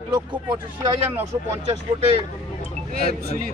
এক লক্ষ পঁচাশি হাজার নশো পঞ্চাশ ভোটে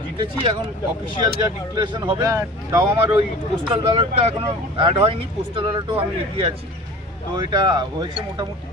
জিতেছি। এখন অফিসিয়াল যা ডিক্লারেশন হবে তাও আমার ওই পোস্টাল ব্যালটটা এখনও অ্যাড হয়নি। পোস্টাল ব্যালটও আমি এগিয়ে আছি। তো এটা হয়েছে মোটামুটি।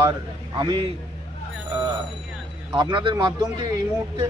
আর আমি আপনাদের মাধ্যম দিয়ে এই মুহূর্তে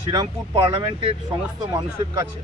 শ্রীরামপুর পার্লামেন্টের সমস্ত মানুষের কাছে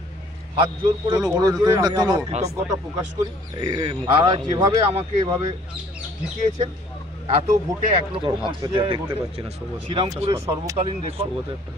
হাত জোর করে কৃতজ্ঞতা প্রকাশ করি। আর যেভাবে আমাকে এভাবে জিতিয়েছেন এত ভোটে এক লক্ষ শ্রীরামপুরের সর্বকালীন রেকর্ড।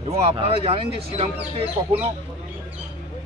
এবং আপনারা জানেন যে শ্রীরামপুর থেকে কখনো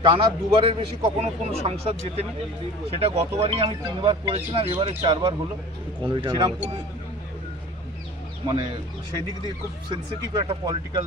টানা দুবারের বেশি কখনো কোনো সাংসদ জেতেনি। সেটা গতবারই আমি তিনবার করেছিলাম এবারে চারবার হলো। শ্রীরামপুর মানে সেই দিক দিয়ে খুব সেন্সিটিভ একটা পলিটিক্যাল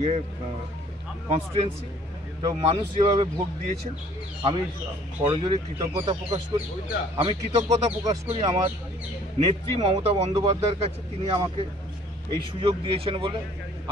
ইয়ে কনস্টিটুয়েন্সি তো মানুষ যেভাবে ভোট দিয়েছেন, আমি করজোরে কৃতজ্ঞতা প্রকাশ করি। আমি কৃতজ্ঞতা প্রকাশ করি আমার নেত্রী মমতা বন্দ্যোপাধ্যায়ের কাছে, তিনি আমাকে এই সুযোগ দিয়েছেন বলে।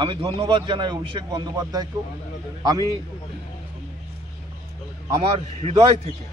আমি ধন্যবাদ জানাই অভিষেক বন্দ্যোপাধ্যায়কেও। আমি আমার হৃদয় থেকে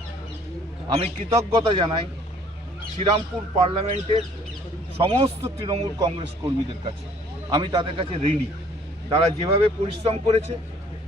আমি কৃতজ্ঞতা জানাই শ্রীরামপুর পার্লামেন্টের সমস্ত তৃণমূল কংগ্রেস কর্মীদের কাছে। আমি তাদের কাছে ঋণী। তারা যেভাবে পরিশ্রম করেছে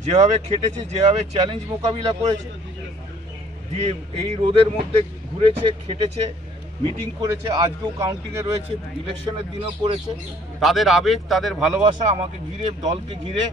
যেভাবে খেটেছে যেভাবে চ্যালেঞ্জ মোকাবিলা করেছে দিয়ে এই রোদের মধ্যে ঘুরেছে খেটেছে মিটিং করেছে আজকেও কাউন্টিংয়ে রয়েছে ইলেকশনের দিনও করেছে। তাদের আবেগ তাদের ভালোবাসা আমাকে ঘিরে দলকে ঘিরে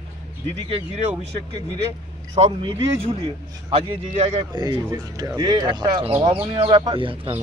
দিদিকে ঘিরে অভিষেককে ঘিরে সব মিলিয়ে ঝুলিয়ে আজকে যে জায়গায় পৌঁছেছে যে একটা অভাবনীয় ব্যাপার।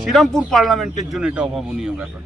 শ্রীরামপুর পার্লামেন্টের জন্য এটা অভাবনীয় ব্যাপার।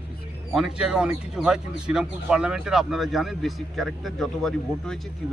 অনেক জায়গায় অনেক কিছু হয় কিন্তু শ্রীরামপুর পার্লামেন্টের আপনারা জানেন বেসিক ক্যারেক্টার যতবারই ভোট হয়েছে কি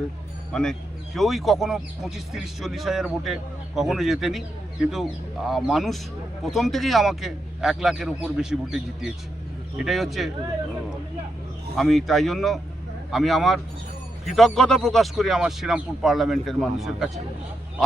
মানে কেউই কখনো পঁচিশ তিরিশ চল্লিশ হাজার ভোটে কখনো জেতেনি কিন্তু মানুষ প্রথম থেকেই আমাকে এক লাখের উপর বেশি ভোটে জিতিয়েছে। এটাই হচ্ছে আমি তাই জন্য আমি আমার কৃতজ্ঞতা প্রকাশ করি আমার শ্রীরামপুর পার্লামেন্টের মানুষের কাছে।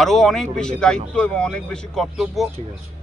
আরও অনেক বেশি দায়িত্ব এবং অনেক বেশি কর্তব্য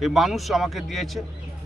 এই মানুষ আমাকে দিয়েছে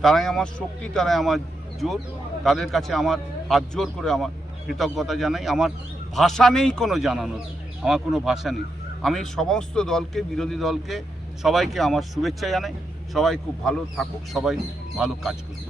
তারাই আমার শক্তি তারাই আমার জোর, তাদের কাছে আমার হাত জোর করে আমার কৃতজ্ঞতা জানাই। আমার ভাষা নেই কোনো জানানোর, আমার কোনো ভাষা নেই। আমি সমস্ত দলকে, বিরোধী দলকে, সবাইকে আমার শুভেচ্ছা জানাই। সবাই খুব ভালো থাকুক, সবাই ভালো কাজ করুক।